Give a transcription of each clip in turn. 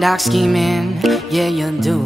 dark scheming, yeah you do.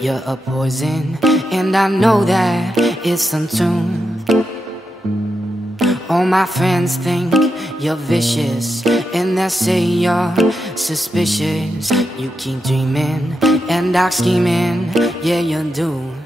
You're a poison, and I know that it's untuned All my friends think you're vicious And they say you're suspicious. You keep dreaming and dark scheming, yeah you do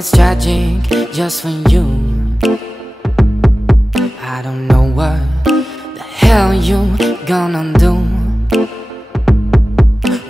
it's tragic just for you. I don't know what the hell you gonna do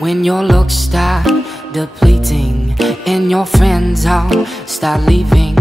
When your looks start depleting And your friends all start leaving.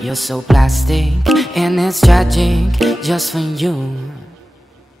You're so plastic and it's tragic just for you.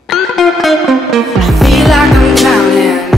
I feel like I'm drowning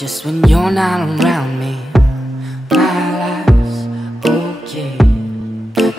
Just when you're not around me. My life's okay.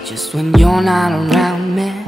Just when you're not around me